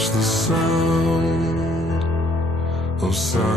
touched the sound of silence.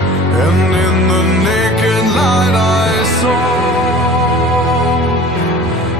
And in the naked light I saw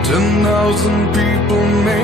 ten thousand people, maybe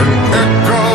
and echoed